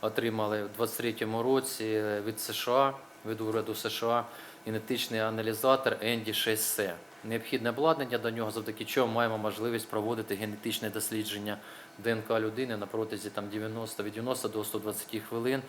отримали в 23-му році від США, від уряду США, генетичний аналізатор Енді 6C. Необхідне обладнання до нього, завдяки чому маємо можливість проводити генетичне дослідження ДНК людини на протязі там 90 від 90 до 120 хвилин.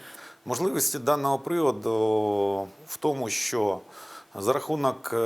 Можливості даного приводу в тому, що за рахунок е,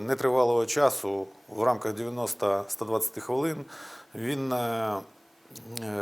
нетривалого часу в рамках 90-120 хвилин він е,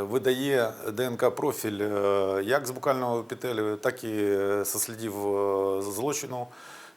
видає ДНК-профіль е, як з букального епітелію, так і е, зі слідів е, злочину,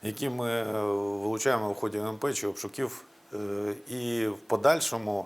які ми е, вилучаємо в ході МП чи обшуків. Е, І в подальшому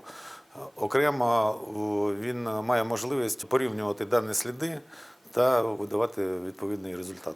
е, окремо е, він має можливість порівнювати дані сліди та видавати відповідний результат.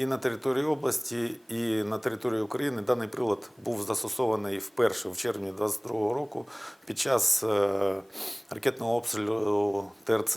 І на території області, і на території України даний прилад був застосований вперше в червні 2022 року під час е, ракетного обстрілу ТРЦ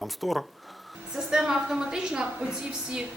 Амстор. Система автоматично оці всі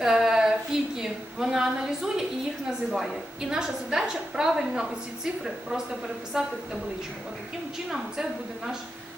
е, піки вона аналізує і їх називає. І наша задача правильно оці цифри просто переписати в табличку. От таким чином це буде наш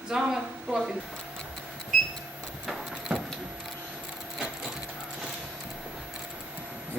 з вами профіль.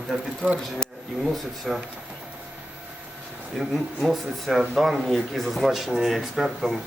Для підтвердження і вноситься, і вносяться дані, які зазначені експертом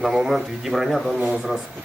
на момент відібрання даного зразку.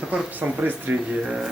Тепер сам пристрій е,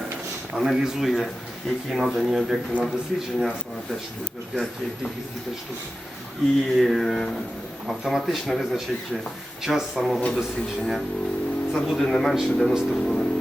аналізує, які надані об'єкти на дослідження, саме 5 штук, 5 кількість 5 штук, і е, автоматично визначить час самого дослідження. Це буде не менше 90 хвилин.